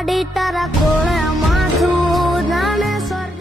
માડી તારા કોળે માથું જાણે સ્વર્ગ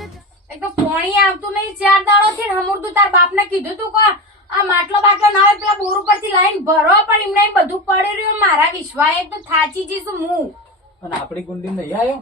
એક તો પોણી આવતું નહીં ચાર દાડો થી હમુરતું તાર બાપને કીધું તું કો આ માટલો બાટલો ના હોય પેલા બોર ઉપરથી લાઈન ભરો પણ એમને બધું પડી રહ્યું મારા વિશ્વાસ એક તો થાચી જઈશું હું. પણ આપણી કુંડી નહીં આવ્યો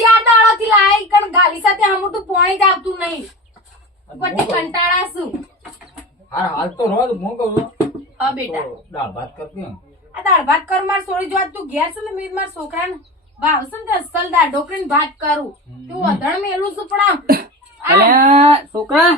ચાર દાડો થી લાઈ કણ ગાલી સાથે હમુરતું પોણી જ આવતું નહીં. પછી ઉપરથી હું કહું, કંટાળા છું હાર હાલ તો રોજ હું કહું છું. હા બેટા. દાળ ભાત કરતી આ દાળ ભાત કર માર સોળી જો તું ઘેર છે ને મેં મારા છોકરાને. ભાવશે ને તો ડોકરીન ભાત કરું. તું અધણ મેલું છું પણ અલ્યા છોકરા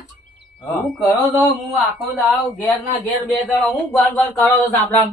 હું. કરો તો હું આખો દાડો ઘેર ના ઘેર બે દાડો હું ગણ ગણ કરો તો સાંભળામ.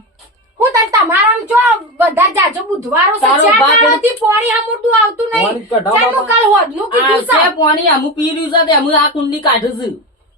હું તને તમારામ જો બધા જાજો બુધવારો છે ચાર દાડોથી પોણી આમોટું આવતું નહીં. પોણી કઢાવો ચારનું બાપા. કાલ કીધું છે આ પાણી અમુક પી રહ્યું છે તે અમુક આ કુંડલી કાઢું છું.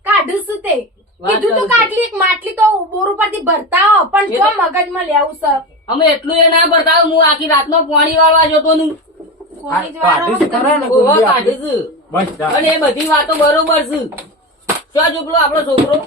કાઢું છું તે. કીધું તું કાટલી એક માટલી તો બોર ઉપરથી ભરતા હો પણ જો મગજમાં લેવું છે. અમે એટલું એ ના ભરતા હું આખી રાતનો પાણી વાળવા જતો નું. અને એ બધી વાતો બરોબર છે. શું છોકરો આપણો છોકરો?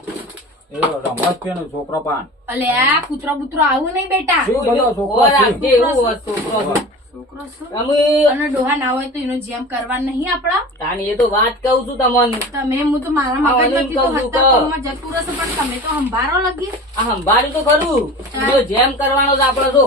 છોકરો પાન. અલે આ કૂતરો બુતરો આવું નહીં બેટા. છોકરો છોકરો છે. છોકરો શું અમે અને ડોહા ના હોય તો એનો જેમ કરવા નહીં આપડા એ તો વાત કહું છું તમને તમે હું તો મારા મગજમાંથી તો ઓલિમ કહું છું હત્તર તો. કોમમાં જતું રહેશે પણ તમે તો સંભારો લગી આ સંભાળ્યું તો ખરું જો જેમ કરવાનો છે આપડે તો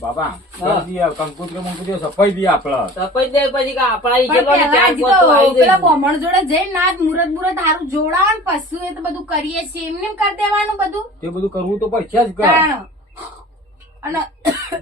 બાબા હા. કરી દઈએ, કંકુતરી મંકુતરી સફાઈ આપડે દે પછી આપડા. બ્રાહ્મણ જોડે જઈ ના મુરત મુરત હારું જોડાવાનું પશુ એ તો બધું કરીએ છીએ એમને કરી દેવાનું બધું તે બધું કરવું તો પડશે જ કર. અને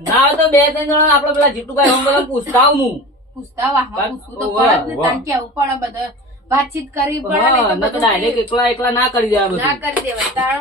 ના તો બે ત્રણ જણા આપડે પેલા જીતુભાઈ હું પૂછતા હું. પૂછતા વાહમાં પૂછવું તો પડે જ ને વાહ. પડે બધે? વાતચીત કરવી પડે ને હા, એટલે નકર બધું direct એકલા એકલા ના કરી દેવા ના કરી દેવાય તાણ.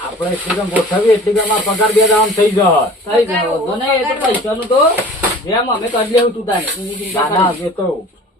આપણે એટલી ગમ એટલી ગમ પગાર બે દામ થઈ જાય થઈ જાય વાંધો એ તો પૈસાનું તો જેમ અમે કરી લેવું તું તારે ના એ તો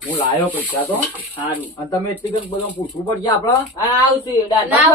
હું લાયો પૈસા તો. સારું. અને તમે એટલી ગમ બધું પૂછવું પડશે આપડે આ આવશે. ના.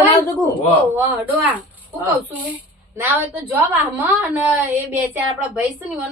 હું છું ના હોય તો જોબ આમાં અને એ બે ચાર આપડા ભાઈ છે ને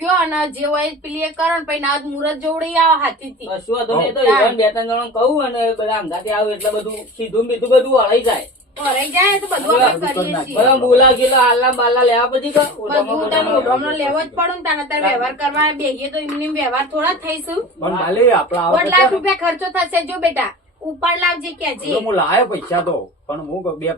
કયો અને જે હોય પેલી એ કરો ને પછી ના મુરત જોડી આવે હાથી થી. શું તો એ તો ઈવન બે ત્રણ જણાને કહું અને બધા અંગાથી આવે એટલે બધું સીધું બીધું બધું હળાઈ જાય. ભરાઈ જાય તો બધું આપણે કરીએ છીએ. બધા બોલા ગયેલા હાલના બાલા લેવા પછી. બધું લેવો જ પડે ને તાર વ્યવહાર કરવા બેહીએ તો એમની વ્યવહાર થોડા જ થઈશું. પણ માલી આપડે દોઢ લાખ રૂપિયા ખર્ચો થશે જો બેટા. ઉપાડ લાવજે કેજે હું લાયો પૈસા તો પણ હું બે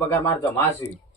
પગાર મારે જમા છે ઈ આ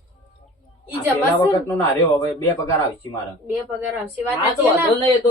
પેલા વખત નો ના રહ્યો હવે બે પગાર આવશે મારા. બે પગાર આવશે વાત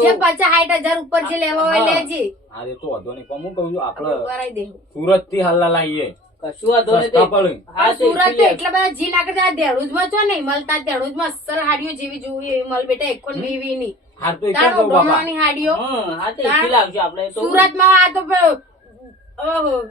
જે પચાસ સાઠ હજાર ઉપર જે લેવા હોય લેજે. હા એ તો વાંધો નહીં પણ હું કહું છું આપડે સુરતથી હાલના લાવીએ. સુરત તો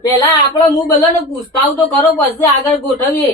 પેલા આપડે હું બધાને ને પૂછતાવ તો કરો પછી આગળ ગોઠવીએ.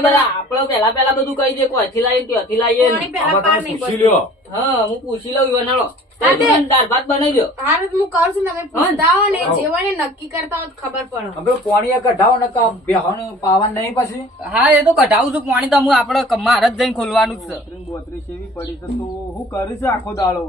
બધા આપડે પેલા પેલા બધું કહી દે કોઈથી લાવીએ ત્યાંથી લાવીએ પૂછી. લ્યો. હા હું પૂછી લઉં ઈવનાળો હા, તે- તમે દાળ ભાત બનાવી દો. હારું તો હું કહું છું તમે પૂછતા હો ને હાઉ. જે હોય ને નક્કી કરતા ખબર પડે. પોણીએ કઢાવો ને કા બેહવાનું પાવાનું નહીં પછી? હા એ તો કઢાવું છું પાણી તો હું આપડે મારે જ જઈને ખોલવાનું છે. બોત્રીસ એવી પડી છે તો હું કરીશ છે આખો દાડો.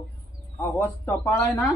આ હોશ તપાળાય ના.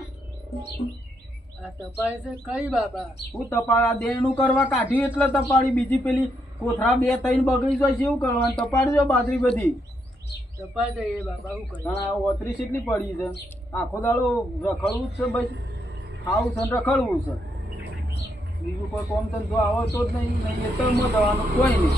હું તપાળા દેણું કરવા કાઢ્યું એટલે તપાડી. બીજી પેલી કોથરા બે ત્રણ બગડી જાય છે એવું કરવાનું. તપાડી દો બાજરી બધી પણ આ ઓત્રીસ એટલી પડી છે. આખો દાડો રખડવું જ છે ભાઈ. ખાવું છે ને રખડવું છે. બીજું કોઈ કોમ ધંધો આવે તો જ નહીં. નહીં એ તો માં જવાનું. કોઈ નહીં.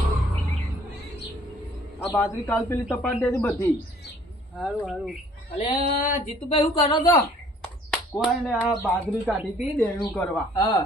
આ બાજરી કાલ પેલી તપાડી દેજે બધી. અલે જીતુભાઈ શું કરો છો? કોઈ ને આ બાજરી કાઢી હતી દેણું કરવા. હા.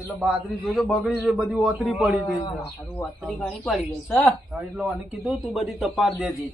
એટલે બાજરી જોજો બગડી છે બધી ઓતરી પડી ગઈ. છે ઓતરી ઘણી પડી ગઈ છે એટલે મને કીધું તું બધી તપાસ દેજે.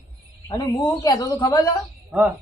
અને હું શું કહેતો તો ખબર છે? હા.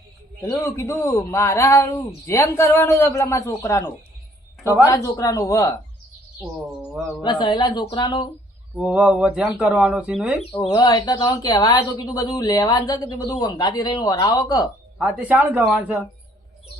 પેલું કીધું મારા હારું જેમ કરવાનું છે પેલા મારા છોકરાનો. છોકરા છોકરાનો વ. ઓહ, સહેલા છોકરાનો. ઓહ, વાહ, વાહ, જેમ કરવાનો છે નું એમ? વ એટલે તમે કહેવાય તો કીધું બધું લેવાનું છે કે તે બધું વંગાતી રહીને ઓરાવો કે? હા તે શાણ જવાનું છે.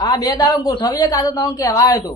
આ બે દાડો ગોઠવીએ કાં તો તમે કહેવાય તો.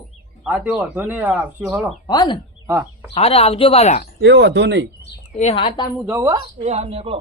હા તે વધો નહીં આવશું હલો. હો ને? હા. હારે આવજો બારા એ વધો નહીં. એ હા તાર હું જવું હો. એ હા નીકળો.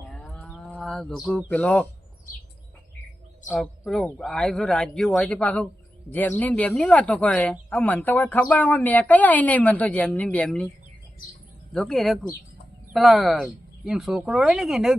લોકો પેલો પેલો આવ્યો રાજ્ય હોય છે પાછો જેમની બેમની વાતો કરે. આ મને તો કોઈ ખબર હવે મેં કઈ આવી નહીં મને તો જેમની બેમની. જો કે રે પેલા એમ છોકરો હોય ને કે એને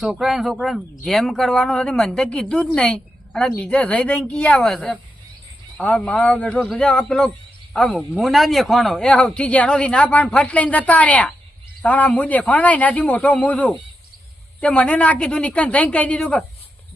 છોકરા એને છોકરા જેમ કરવાનો હતી મને તો કીધું જ નહીં. અને બીજે જઈ જઈને કી આવે છે? આ મારો બેટો તું આ પેલો આ હું ના દેખવાનો. એ સૌથી જેનોથી ના પણ ફટ લઈને જતા રહ્યા. તારા હું દેખવાનો ના એનાથી મોટો હું છું. તે મને ના કીધું નિકન થઈને કહી દીધું કે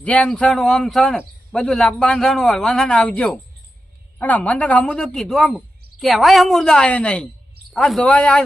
જેમ છે ઓમ છે બધું લાભવાન છે ને વળવાન છે આવજો. અને મને તો હમું તો કીધું આમ કહેવાય હમું તો આવ્યો નહીં. આ જોવા આ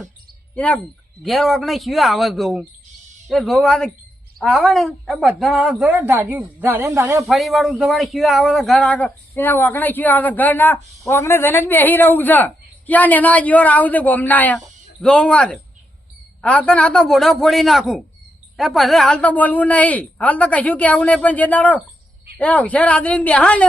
એના ઘેર નહીં શું આવે જોવું? એ જોવા તો આવે ને, એ બધા ધાડી ધાડે ને ધાડે ફરી વાળું તમારે શું આવે તો ઘર આગળ. એના વગણે શું આવે ઘર ના વગણે જઈને જ બેસી રહું છે. ક્યાં ને એના જોર આવું છે ગોમના અહીંયા? જોવા જ આ તો ના તો બોડો ફોડી નાખું. એ પછી હાલ તો બોલવું નહીં. હાલ તો કશું કહેવું નહીં, પણ જે દાડો એ હોશિયાર આદરી બેહા ને,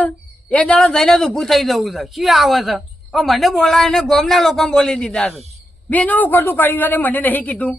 એ દાડો જઈને જ ઊભું થઈ જવું છે. શું આવે છે. ઓ, મને બોલાય ને ગોમના લોકો બોલી દીધા છે. હું ખોટું કર્યું છે મને નહીં કીધું.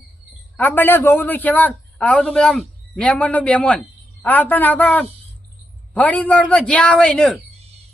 આ બધા જોવું તો સેવા આવો તો બધા મહેમાન બેમન. આ આવતા ને આવતા ફરી વાર તો જે આવે ને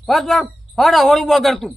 ફરી વાર ફળ હોળું બગડતું.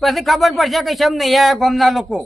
પછી ખબર પડશે કે શમ નહીં આવ્યા ગામના લોકો.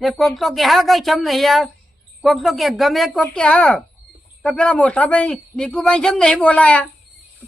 એ કોક તો કે હા કઈ શમ નહીં આવ્યા કોક તો કે ગમે, કોક કે હા. તો પેલા મોટા ભાઈ દીકુભાઈ શમ નહીં બોલાયા?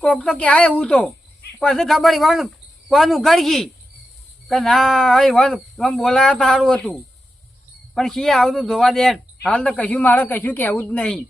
કોક તો કે હા એવું તો. પછી ખબર વણ કોનું ગળગી કે ના હવે વણ બોલાયા તો સારું હતું. પણ શી આવતું જોવા દે. હાલ તો કશું મારે કશું કહેવું જ નહીં.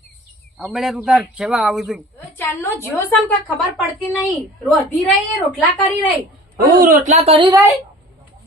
આપણે તું તાર સેવા આવું છું ચાંદનો જીવો સમ કોઈ ખબર પડતી નહીં. રોધી રહી રોટલા કરી રહી. હું રોટલા કરી રહી?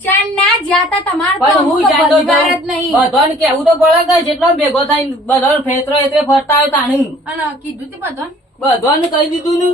ચાંદ ના જ્યાં તમાર પણ હું જાતો ભારત નહીં. બધોન કે હું તો બોલા કે જેટલો ભેગો થાય બધોન ફેતરો એટલે ફરતા હોય તાણી. અને કીધું તે બધો બધોન કહી દીધું ને.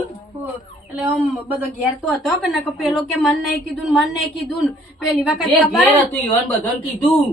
એટલે આમ બધો ઘેર તો હતો કે નકર પેલો કે મન નહીં કીધું મન નહીં કીધું પેલી વખત ખબર? હતું ઈવન બધાને કીધું.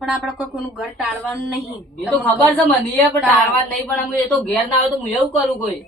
પણ આપણે કોઈ કોઈનું ઘર ટાળવાનું નહીં. એ તો ખબર છે મને પણ નહીં પણ એ તો ઘેર ના આવે તો હું એવું કરું કોઈ.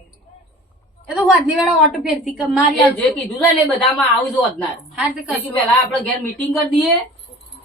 એ તો હોદની વેળા ઓટો ફેરથી ક- મારી જે કીધું છે ને બધામાં આવું વધનાર હા તે કશું પેલા આપડે ઘેર મીટિંગ કરી દઈએ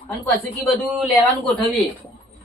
અને પછી કી બધું લેવાનું ગોઠવીએ.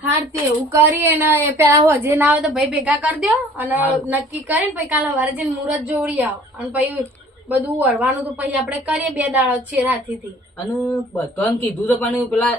હાર તે એવું કરી અને એ પેલા હોજે ના આવે તો ભાઈ ભેગા કરી દો અને નક્કી કરીને પછી કાલે વારે જઈને મુહૂર્ત જોડી આવો. અને પછી બધું વળવાનું તો પછી આપણે કરીએ બે દાડા છે થી અને બધાને કીધું તો પણ પેલા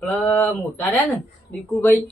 પેલા મોટા રહ્યા ને દીકુભાઈ.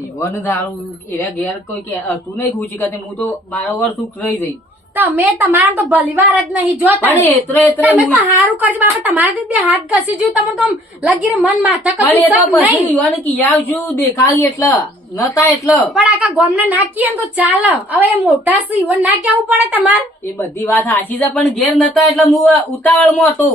એવો ને સારું એના ઘેર કોઈ કે તું નહીં ખુશી કરતી હું તો મારો વાર સુખ રહી જઈ તમે તમારા તો ભલીવાર જ નહીં જો તમે એતરે એતરે તમે તો હારું કરજો બાપા તમારાથી બે હાથ ઘસી જ્યું તમે તો લગીને મન માથા કરી તો પછી નહીં. યુવાને કિયા છું એટલે નતા એટલે. પણ આખા ગોમને નાખીએ તો ચાલે હવે એ મોટા સી ઈવન ના કેવું પડે તમારે? એ બધી વાત સાચી છે પણ ઘેર નતા એટલે હું ઉતાવળમાં હતો.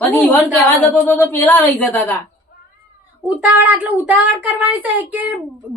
પછી ઈવન કહેવા જતો હતો તો પેલા રહી જતા હતા ઉતાવળ આટલું ઉતાવળ કરવાની છે કે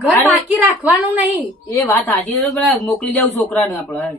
ઘર બાકી રાખવાનું નહીં. એ વાત સાચી છે મોકલી દેવું છોકરાને આપડે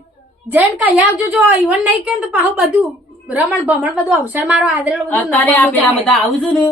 જૈન કઈ આવજો જો ઈવન નહીં કે તો પાછું બધું રમણ ભમણ બધું અવસર મારો આદરેલો બધું અત્યારે આ પેલા બધા આવશે ને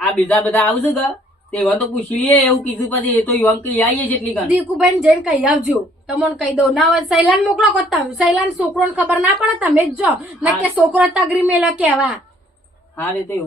આ? બીજા બધા આવશે કે તેવા તો પૂછીએ એવું કીધું પછી એ તો યુવાન કઈ આવીએ છે એટલી ગણ દીકુબેન જઈને કઈ આવજો તમને કહી દઉં ના હોય સૈલાન મોકલો કો તમે સૈલાન છોકરો ખબર ના પડે તમે જ જો ના કે છોકરો તગરી મેલો કેવા હા રે એ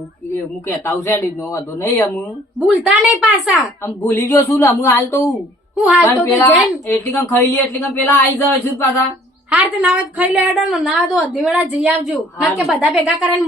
હું કહેતા આવશે નો વાંધો નહીં અમુ. ભૂલતા નહીં પાછા. આમ ભૂલી ગયો છું ને અમુ હાલ તો હું. હું હાલ તો જૈન એટલી કમ ખાઈ લે એટલી કમ પેલા આવી જાવ છું પાછા. હાર તે નાવે ખાઈ લે હેડો ને ના તો અધી વેળા જઈ આવજો. નકે બધા ભેગા કરીને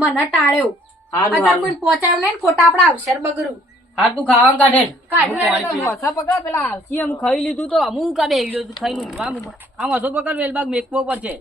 મને ટાળ્યો. અત્યારે કોઈ પહોંચાડ્યું નહીં ખોટા આપડા અવસર બગડું હા તું ખાવાનું કાઢે. કાઢું હેડો પાણી પેલા આવતી. એમ ખાઈ લીધું તો અમુક કાઢે હીડો ખાઈ નું આમ આમ હસો પકડ વેલબાગ મેકવો છે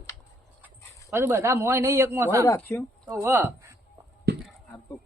પછી બધા મોય નહીં એક મોસા મોસમ તો વ.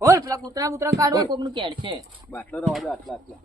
બોલ પેલા કૂતરા કૂતરા કાઢવા કોકનું કેડ છે. બાટલો રવા દો આટલા આટલા.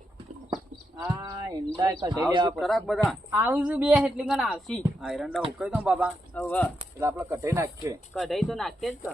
આ કઢાઈ આવશે લેવા બધા. આવું બે એટલી ગણ આવશી. આ એરંડા હુકાઈ દો બાબા. હવે એટલે આપણે કટાઈ નાખીએ. કઢાઈ તો નાખીએ જ કે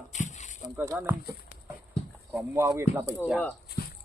તમે કહો ને કોમમાં આવું એટલા પૈસા.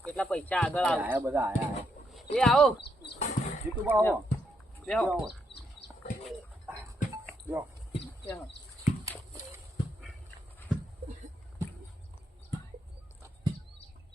કેટલા પૈસા આગળ આવે. આયા બધા આયા આયા. એ આવો. બેહો. બેહો.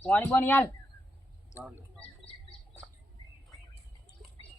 પાણી પાણી હાલ.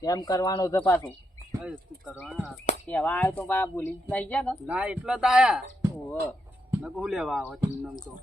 કેમ કરવાનું છે પાછું. કેવા આવ્યો તો પાછા ભૂલી જ નહીં ગયા ના. એટલો જ આયા. ઓહો. કહું લેવા આવો તમને તો.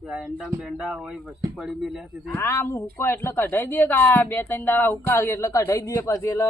ત્યાં એંડા બેંડા હોય વસ્તુ પડી મેલ્યા છે તે. હા હું હુકો એટલે કઢાઈ દઈએ કે આ બે ત્રણ દાડા હુકા એટલે કઢાઈ દે પછી એટલે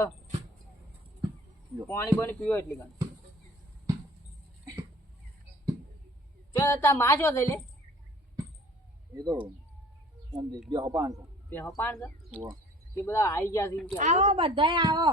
પાણી બની પીવો એટલી ગણ. ચાલ તા માં છો થઈ લે એ તો બે હપાન છે. તે હપાન છે? ઓહો. બધા આવી ગયા છે આવો બધાય આવો.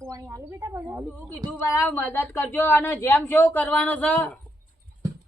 પાણી આલુ બેટા બધું શું કીધું બરાબર મદદ કરજો અને જેમ શો કરવાનો છે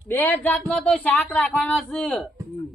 બે જાતનો તો શાક રાખવાનો છે.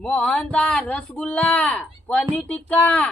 મોહનતા રસગુલ્લા પનીર ટિક્કા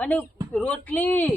અને રોટલી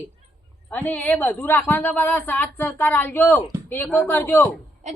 અને એ બધું રાખવાનું બધા સાત સરકાર આલજો ટેકો કરજો. એ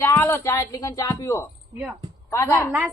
ચાલો ચા એટલી ચા પીવો. પાછા. ઘરના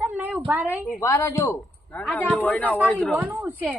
નહીં ઊભા રહી? ઊભા રહેજો. આજે આપણે. લીવાનું છે.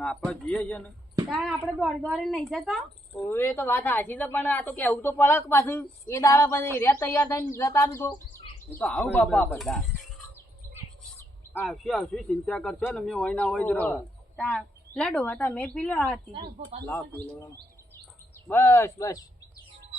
આપણે જઈએ છે ને. તાણ આપણે દોડી દોડી નહીં જતો? ઓવે તો વાત સાચી છે પણ આ તો કેવું તો પડક પાછું. એ દાડા પછી રે તૈયાર થઈને જતા તો એ તો આવું બાપા બધા. આવશે આવશે ચિંતા કરશો ને મેં હોય ના હોય જ રહો. લડો હતા મેં પી લો હતી લાવ પી લો. બસ બસ.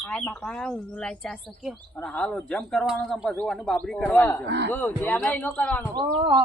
હાય બાપા હું લાઈ ચા શક્યો. અને હાલો જેમ કરવાનું તમ પછી આની બાબરી કરવાની છે. જો જેમાં નો કરવાનો. ઓહો.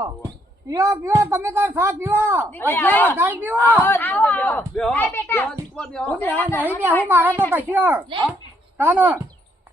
પીઓ પીઓ તમે તાર સા પીઓ. અરે જે આવો. વધારે પીવો આવો, બેહો. બેટા. દીકવા બેહો. હું બે નહીં બે હું મારે તો કશ્યો કાનો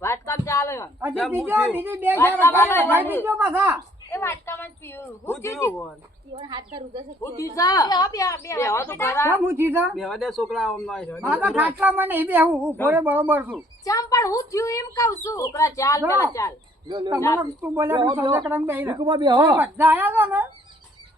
વાત કામ ચાલે હજી બીજો બીજી બે વાત. બીજો પાછા. એ વાટકામાં જ પીવું હું થયું બોલ? પીવાનું હાથ ધરું દે હું થયું છે? બેહો, બેહો, બેહો. બેહો તો ખરા. હું થયું છે? દે છોકરા આમ ના છે. મારા ખાટલામાં નહીં બેહું હું ઘરે બરોબર છું ચમ પણ હું થયું એમ કહું છું છોકરા ચાલ પેલા ચાલ લ્યો, લ્યો. તું બોલ્યા હું બેહો. કરમ બેહી રહ્યો. બેહો. બધા આયા હતા ને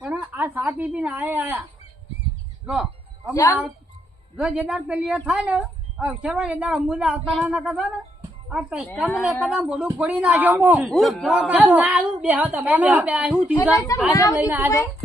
અને આ સા પી પીને આયા આયા જો અમે જો જે પેલી એ થાય ને અક્ષરો જેદાર અમુદા આવતા ના ના કરતા ને આ પૈસા મને ફોડી નાખ્યો હું હું જો કેમ કાઢો. ના આવું? બેહો તમે, થયું આ લઈને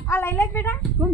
આ લઈ લે બેટા તું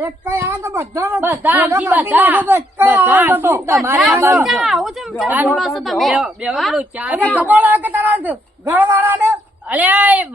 એક કઈ આ તો બધા બધા બધા. બધા તમારે આવું છો. ખબર કે તારા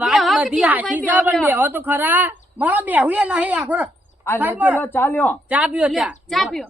વાત બધી પણ બેહો, બેહો તો ખરા મારા બેહું એ નહીં આખો ચાલ્યો. ચા પીઓ ચા ચા પીઓ.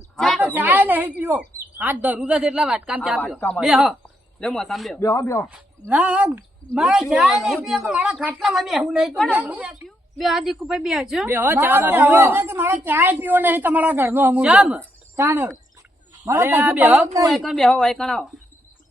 ચા નહીં પીવો હાથ ધરું છે એટલા વાટકામ ચા બેહો. ના મારે હું નહીં પીવો મારા ખાટલામાં બેહું નહીં તો બે ચા મારે તમારા ઘરનો અમૂલ ચમ. ચાને મારે જ બેહો વાયકણ આવો.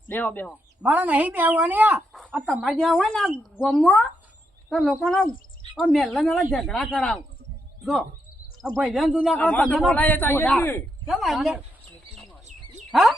બેહો બેહો. મારે નહીં બેહવાની આ. આ તમારે જ્યાં હોય ને આ ગામમાં તો લોકોને આ મેલા મેલા ઝઘડા કરાવો. જો. ભાઈબંધ જુદા કરો તમે જ. જ. હા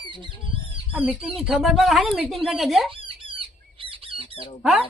આ meeting ની ખબર પડે હા ને meeting કરે છે હા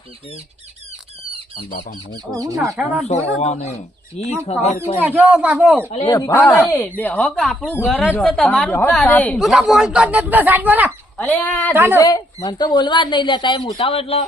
અને બાપા હું હું નાખેલા જોયો ને. ઈ ખબર કોણ નાખ્યો પાછો. અલે એ દીકરાએ, બેહો કે આપણું ઘર જ છે તમારું તારે. તું તો બોલતો જ નથી તો સાચું બોલા. અલે આ. દીદે, મને તો બોલવા જ નહીં લેતા એ મોટા હોય એટલે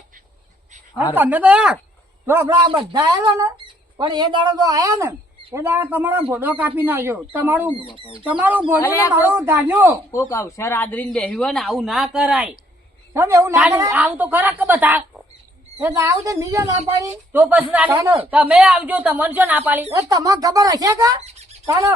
અને તમે તો યાર તો આપડા આ બધા આવ્યા ને પણ એ દાડો તો આયા ને એ દાડો તમારો ઘોડો કાપી નાખ્યો. તમારું તમારું ઘોડું ને મારું ધાન્યું કોક અવસર આદરીને બેહ્યું હોય ને આવું ના કરાય. તમે એવું ના કરાય? આવું તો ખરા કે બધા? એ તો આવું તો બીજો ના પાડી. તો પછી તમે આવજો તમને શું ના પાડી? એ તમારે ખબર હશે કે? ચાલો.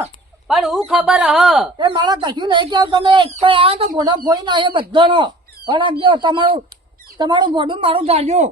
પણ હું ખબર હ. એ મારે કશું નહીં કેવું તમે એક કોઈ આવે તો ઘોડો ફોડી નાખ્યો બધાનો. પણ જો તમારું તમારું ઘોડું મારું ધાર્યું.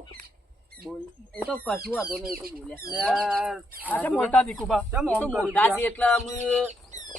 એ તો કશું વાંધો નહીં એ તો બોલ્યા. મોટા દીકુબા. મોટા છે. એટલે અમે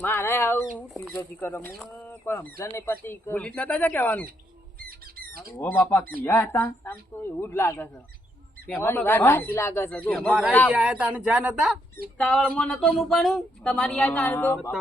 મારે આવું થયું છે હું પણ સમજણ નહીં પડતી કે નતા જા કહેવાનું. ઓ બાપા કિયા હતા? આમ તો એવું જ લાગે છે.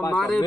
તમારી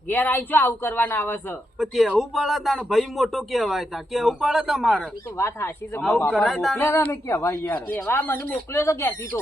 કેવું. ઘેર આવી છો આવું કરવાના આવે છે. પણ કેવું પડે તાને ભાઈ મોટો કેવાય તા કેવું પડે તમારે? એ તો વાત હાસી છે આવું બાપા. કરાય તાને? ને કેવાય યાર. કેવા મને મોકલ્યો તો.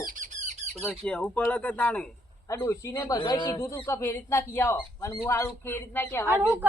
તો કેવું પડે કે તાણે? આ ડોશીને બધાય કીધું તું કે ફેરી રીતના કિયાઓ હું આવું ફેરી રીતના કહેવા અને હું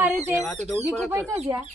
દીકુભાઈ તો જ્યાં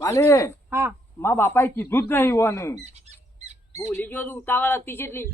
વાલી હા. મા બાપાએ કીધું જ નહીં હોવાનું. ભૂલી ગયો તું ઉતાવળ હતી કેટલી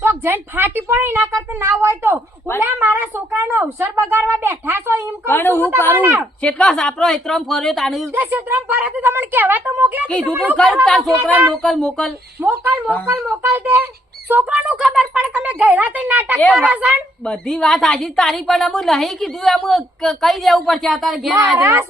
તો જઈને ફાટી પડે એના કરતા ના હોય તો. ઓલા મારા છોકરાનો અવસર બગાડવા બેઠા છો એમ કહું પણ હું કરું? કેટલા સાપરો એત્રમ ફર્યો તાને તે ક્ષેત્રમ ફરે તો તમને કહેવા તો મોકલ્યા કે કીધું તું ખરું તાર છોકરા મોકલ મોકલ. મોકલ મોકલ મોકલ દે. છોકરાનું ખબર પડે તમે ગયડા તે નાટક કરો છો બધી વાત હાજી તારી પણ અમુ નહીં કીધું અમુ કઈ કહી દેવું પડશે આ તારે ઘેર મારા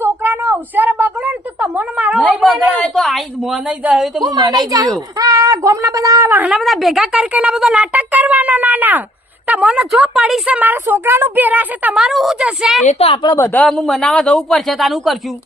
અવસર બગડો ને તો તમને મારો નહીં બગડાય તો આઈ મનાઈ જાય તો હું હું મનાઈ ગયો. આ ગોમના બધા વાહના બધા ભેગા કરી કરીને બધો નાટક કરવાના નાના. તમને જો પડી છે મારા છોકરાનું ભેરા છે તમારું હું જશે? એ તો આપણે બધા અમે મનાવા જવું પડશે તાનું કરશું.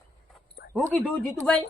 હું કીધું જીતુભાઈ?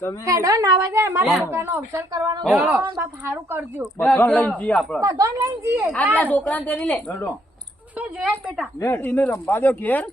તમે હેડો નાવા જાય મારા છોકરાનો અવસર કરવાનો બાપ હારું કરજો. બધાને લઈને જઈએ આપણે. બધાને લઈને જઈએ. આપણા છોકરાને તેડી લે. તો જોઈએ બેટા. એને રમવા દો ઘેર.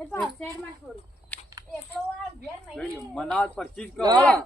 એ તો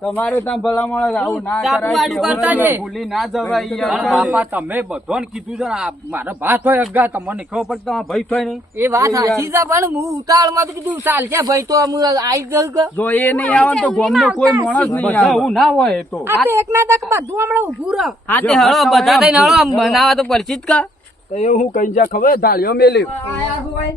તમારે ત્યાં ભલામણ આવું ના કરાય. આડું કેવું કરતા તમે છે. ભૂલી ના જવાય બાપા તમે બધાને કીધું છે મારા ભાત હોય અગા તમને ખબર પડે તમારા ભાઈ થાય નહીં? એ વાત સાચી છે પણ હું ઉતાવળમાં તો કીધું ચાલશે ભાઈ તો હું આવી જાઉં કે. જો એ નહીં આવે તો ગામનો કોઈ માણસ નહીં આવે. એવું ના હોય એ તો. આ તો તક બધું હમણાં ઊભું રહો. હા તે હળો બધા થઈને હળો બનાવવા તો પરિચિત કા. તો એ હું કઈ જા ખબર ધાળીઓ મેલી. આયા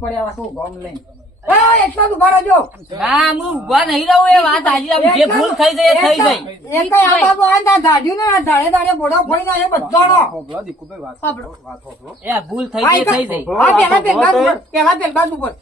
પડ્યા શું ગોમ લઈને? એ, એટલો ઊભા રહેજો. ના હું ઊભા નહીં રહું એ વાત હાજી જે ભૂલ થઈ જાય એ થઈ જાય એકેય આ બાબુ આ ધાડ્યું ને ધાડે ધાડે બોડો ફોડી નાખે બધાનો. દીકુભાઈ વાત સાંભળો. વાત હોભળો. એ ભૂલ થઈ આ થઈ જાય પેલા પેલા પેલા પેલા ઉપર.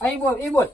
અહીં બોલ, ઈ બોલ.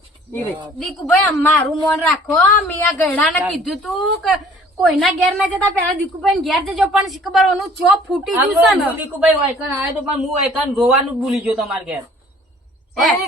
દીકુભાઈ મારું મોન રાખો મિયા ગયડા કીધું તું કે કોઈના ઘેર ના જતા પેલા દીકુભાઈ ઘેર જજો પણ ખબર ઓનું ચોપ ફૂટી ગયું છે ને દીકુભાઈ વાયકન આવ્યો તો પણ હું વાયકન જોવાનું ભૂલી ગયો તમારા ઘેર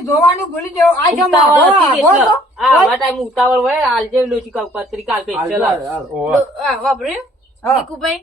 જોવાનું ભૂલી જાવ. આ. આ ટાઈમ ઉતાવળ હોય પત્રિકા આપે ચલો હા. દીકુભાઈ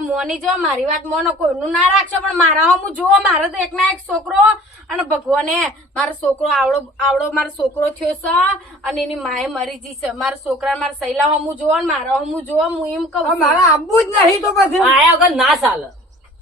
મોની જો મારી વાત મોનો કોઈનું ના રાખશો પણ મારા હું જોવો મારો તો એક ના એક છોકરો. અને ભગવાને મારો છોકરો આવડો આવડો મારો છોકરો થયો છે અને એની માએ મરી જી છે. મારા છોકરા મારા સૈલા હમું જોવો ને મારા હમું જોવો હું એમ કહું મારા આબુ જ નહીં તો પછી. આયા વગર ના ચાલે.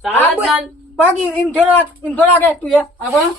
ચાલે પગ એમ- થોડા એમ થોડા કે તું યાર. પણ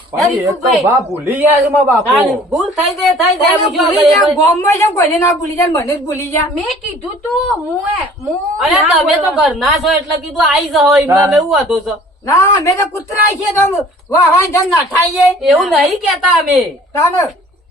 ભૂલી ગયા તારે બાપુ. ભૂલ થઈ જાય થઈ જાય ભૂલી જાય ભાઈ. ગામમાં છે, કોઈને ના ભૂલી જાય મને જ ભૂલી જાય. મેં કીધું તું હું એ હું અરે તમે તો ઘર ના છો એટલે કીધું આઈ જાઓ એમાં એવું હતું છે. ના અમે તો કૂતરા છીએ તો વાહ વાહ જન ના થાય એવું નહીં કેતા અમે. તાને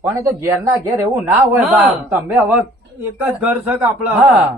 પણ એ તો ઘેર ના ઘેર એવું ના હોય. તમે હવે એક જ ઘર છે કે આપડા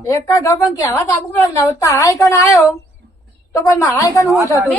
એક જ પણ કહેવા તો આપું પડે ને. તારા કણ આવ્યો? તો પણ મારા કણ હું થતું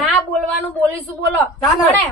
ના બોલવાનું બોલીશું બોલો.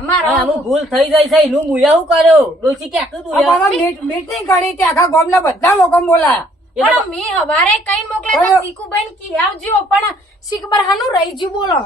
મારા હા, ભૂલ થઈ જાય છે એનું મુયા હું કર્યો? ડોસી કે તું આ બાબા મીટિંગ કરી તે આખા ગામના બધા લોકો બોલાયા. પણ મેં હવારે કઈ મોકલે તો તા કી આવજો પણ શી ખબર હાનું રહી ગયું બોલો.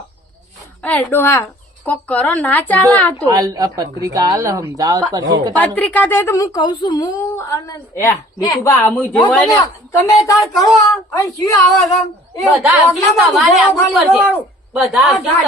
એ ડોહા કોક કરો ના ચાલે આ તો. પત્રિકા આલ સમજાવત પત્રિકા પત્રિકા દે તો હું કહું છું હું અને એ આમુય જો જોવાય ને. તમે તમે તાર કરો અહીં શું આવે છે? બધા તમારે પડશે.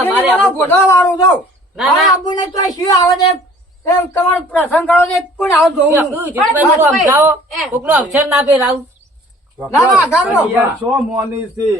તમારે. વાળું. ના, તો શું આવે છે? તમારો પ્રસંગ કરો આવું જોવું? સમજાવો. કોકનો અક્ષર ના પેરાવ ના ના ગામનો. પણ મોની છે?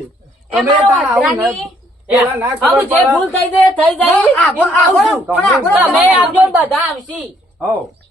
તમે તાર આવું અડધાની- ન- પેલા ના જે ભૂલ થઈ જાય થઈ જાય. તમે આવજો બધા આવશી.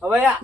હવે આ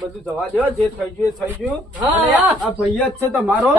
બધું જવા દો જે થઈ ગયું થઈ ગયું. આ ભાઈ જ છે તમારો.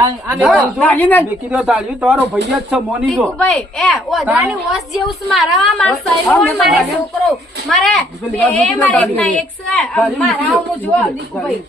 કીધું. તાળ્યું, તમારો ભાઈ જ છે મોની જો. દીકુભાઈ એ જેવું છે મારા મારા સૈલો ને છોકરો. મારે બે મારે એક ના એક છે. મારા હું જો દીકુભાઈ.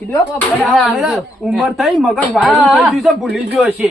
ઉંમર થઈ મગજ વાળું થઈ ગયું છે ભૂલી ગયો હશે.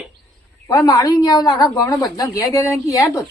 પણ મારી નહીં આવું આખા ગામના બધા ઘેર ઘેર કે કહે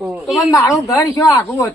તો તો મારું ઘર શું આખું હું.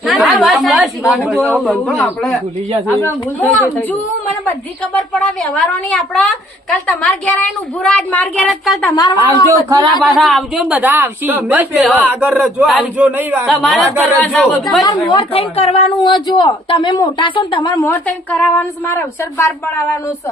મને બધી ખબર પડે વ્યવહારો ની આપડા કાલ તમાર ઘેર આવીને ઉભું રાજ માર ઘેર જ કાલ તમારો આવજો ખરા પાછા આવજો ને બધા આવશે. બસ આગળ રજો આવજો નહીં તમારે. તમાર મોર થઈને કરવાનું જો તમે મોટા છો ને તમારે મોર થઈને કરાવવાનું છે મારે અવસર પાર પડાવવાનું છે.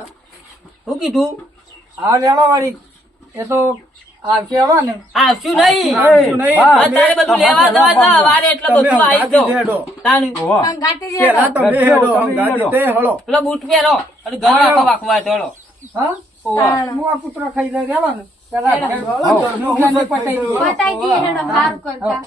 શું કીધું? આ વેળો વાળી એ તો આવશે હવે ને. આવશું નહીં. અત્યારે બધું લેવા જવા જવા વારે એટલે બધું આવી જાઓ. હેડો. તાનું. જે તમે હેડો. તમે તે હળો પેલો બૂટ પહેરો. અને ઘર આખો વાંકવા ચડો હા? હું આ પુત્ર ખાઈ જાય રહેવાનું પેલા પતાઈ દઈએ. હેડો સારું કરતા.